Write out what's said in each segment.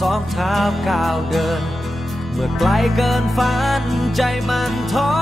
สองเท้าก้าวเดิน เมื่อไกลเกินฝันใจมันท้อ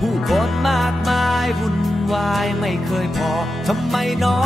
ผู้คนมากมายวุ่นวายไม่เคยพอ ทำไมนอ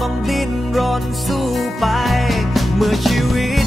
ต้องดิ้นรนสู้ไป เมื่อชีวิต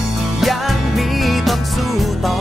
ยังมีต้องสู้ต่อ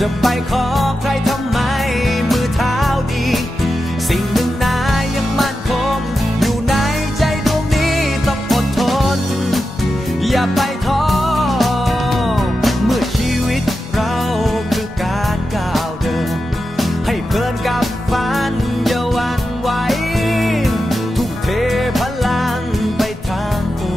จะไปขอใครทำไมมือเท้าดี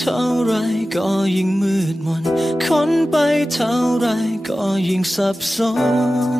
เท่าไรก็ยิ่งมืดมนค้นไปเท่าไรก็ยิ่งสับส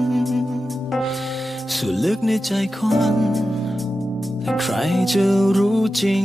นส่วนลึกในใจคนและใครจะรู้จริง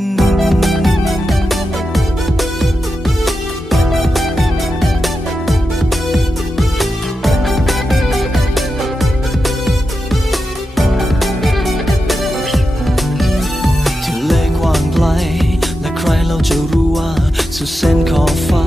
สุดเส้นขอบฟ้า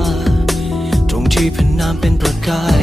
ตรงที่แผ่นน้ำเป็นประกาย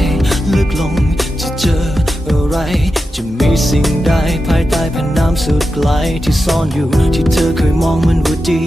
ลึกลงจะเจออะไร จะมีสิ่งใดภายใต้แผ่นน้ำสุดไกลที่ซ่อนอยู่ที่เธอเคยมองมันว่าดี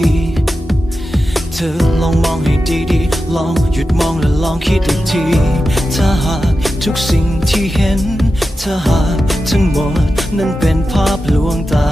เธอลองมองให้ดีๆ ลองหยุดมองและลองคิดอีกที ถ้าหากทุกสิ่งที่เห็น ถ้าหากทั้งหมดนั้นเป็นภาพลวงตา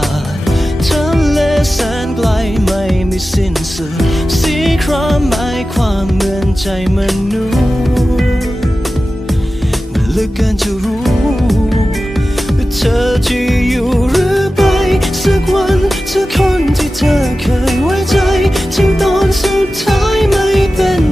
ทะเล แสนไกลไม่มีสิ้นสุดสีครามหมายความเหมือนใจมนุษย์มันลึกเกินจะรู้ว่าเธอจะอยู่หรือไป สักวันเธอคนที่เธอเคยไว้ใจถึงตอนสุดท้ายไม่เป็น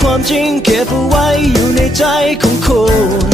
ความจริงเก็บเอาไว้อยู่ในใจของคน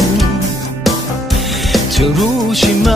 เธอรู้ใช่ไหม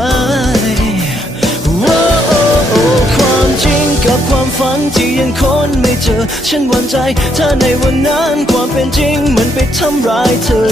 ความจริงกับความฝันที่ยังคนไม่เจอ ฉันหวั่นใจ ถ้าในวันนั้นความเป็นจริงมันไปทำร้ายเธอ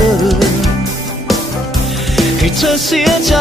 ให้เธอเสียใจ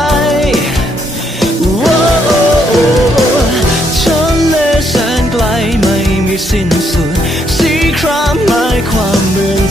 ฉันเลแสนไกลไม่มีสิ้นสุดสีครามหมายความ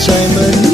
在门路，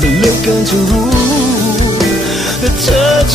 没有跟着路，特技。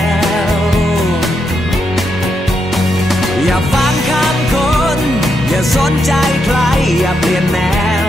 ว อสนใจใครอย่าเปลี่ยนแนว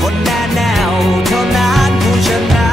คนแน่แนวเท่านั้นผู้ชนะ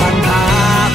ปัญหา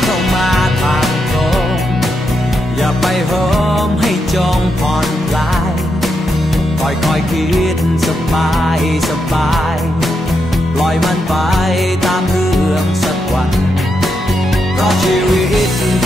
เข้ามาทางตรงอย่าไปโฮมให้จองผ่อนคลาย ค่อยคิดสบายสบาย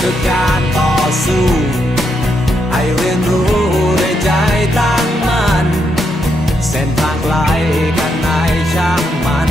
คือการต่อสู้ให้เรียนรู้ด้วยใจตั้งมั่นเส้นทางไกลกันในช่างมัน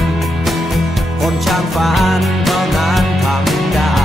คนช่างฝันเท่านั้นทำได้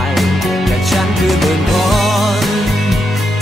แต่ฉันคือหนึ่งคน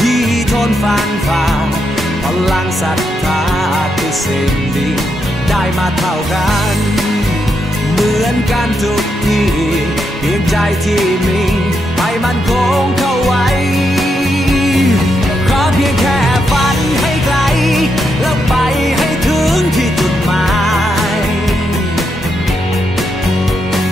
ที่ทนฟันฝ่าพลังศรัทธาคือสิ่งดีได้มาเท่ากัน เหมือนกันทุกที่เพียงใจที่มี มันคงเข้าไว้ ขอเพียงแค่ฝันให้ไกล แล้วไปให้ถึงที่จุดหมาย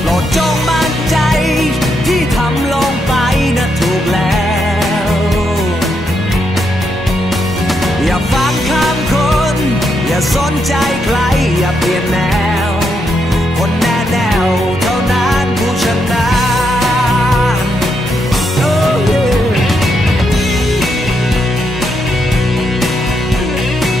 โปรดจงมั่นใจที่ทำลงไปนะถูกแล้ว อย่าฟังคำคน อย่าสนใจใคร อย่าเปลี่ยนแนว คนแน่แนวเท่านั้นผู้ชนะ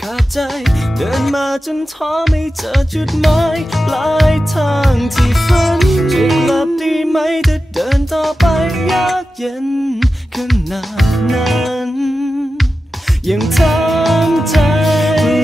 ขาดใจ เดินมาจนท้อไม่เจอจุดหมายปลายทางที่ฝันจะกลับดีไหมถ้าเดินต่อไปยากเย็นขนาดนั้นยังทำใจ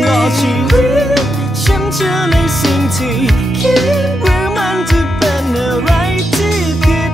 ตลอชีวิตฉันเชื่อในสิ่งที่คิดหรือมันจะเป็นอะไรที่ผิด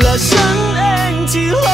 และฉันเองที่ห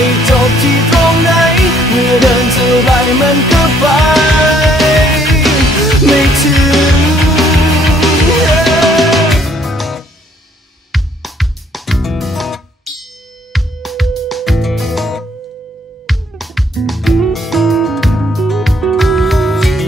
จะไปจบที่ตรงไหน เมื่อเดินเท่าไรมันก็ไป ไม่ถึง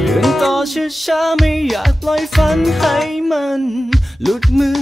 เดินต่อช้าๆไม่อยากปล่อยฝันให้มัน หลุดมือ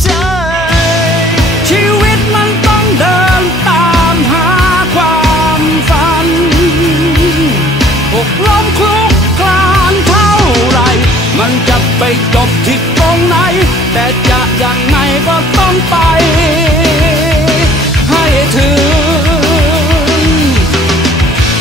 ใจ ผิดตรงไหน แต่จะยังไรก็ต้องไป ให้ถึง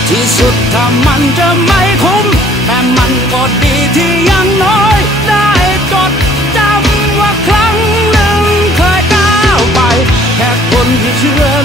ที่สุดถ้ามันจะไม่คุ้ม แต่มันก็ดีที่ยังน้อย ได้จดจำว่าครั้งหนึ่งเคยก้าวไป แค่คนที่เชื่อ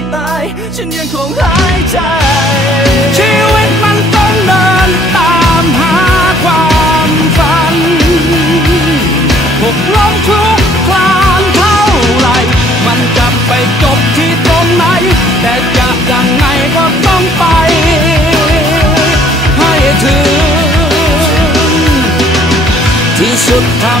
took time.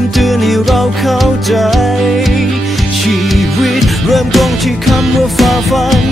ำเตือนให้เราเข้าใจ ชีวิตเริ่มต้นที่คำว่าฝ่าฟัน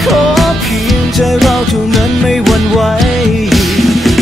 ขอเพียงใจเราเท่านั้นไม่หวั่นไหว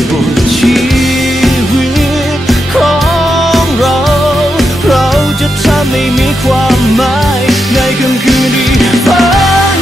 บทชีวิตของเรา เราจะทำให้มีความหมายในคืนที่ฟ้า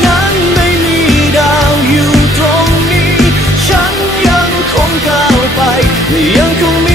นั้นไม่มีดาวอยู่ตรงนี้ ฉันยังคงก้าไป ยังคงมี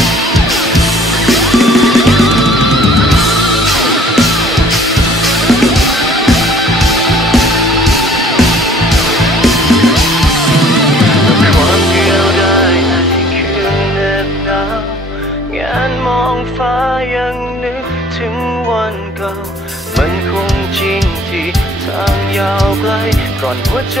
ร่อนหัวใจ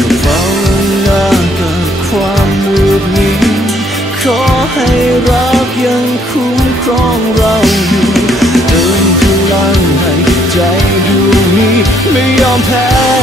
ก็เฝ้าหน้ากับความมืดมิดขอให้รักยังคุ้มครองเราอยู่เติมพลังให้ใจดวงนี้ไม่ยอมแพ้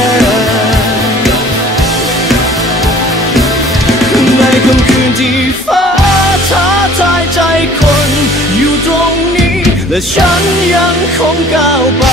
ฉันยังคงก้าวไป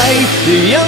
แต่ยังคง